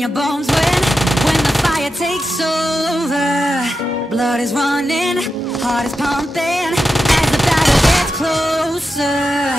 your bones when when the fire takes over. Blood is running, heart is pumping as the battle gets closer.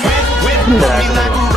They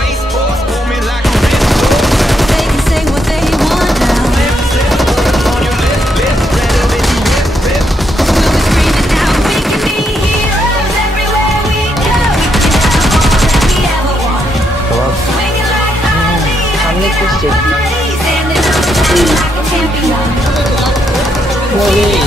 Oh.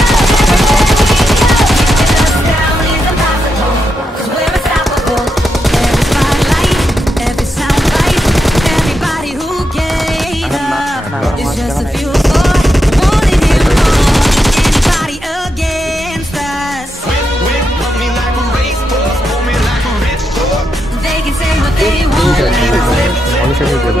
We'll be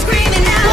screaming out,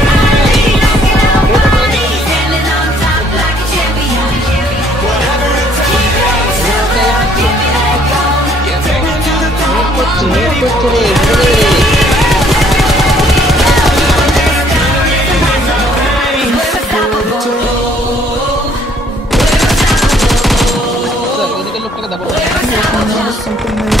रे रे Something made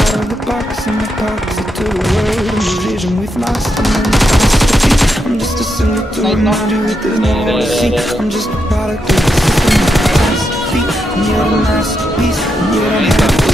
out of the box in the pocket to the world and lost and then it's I'm just a cynic to remind you that no see I'm just a product of the And masterpiece and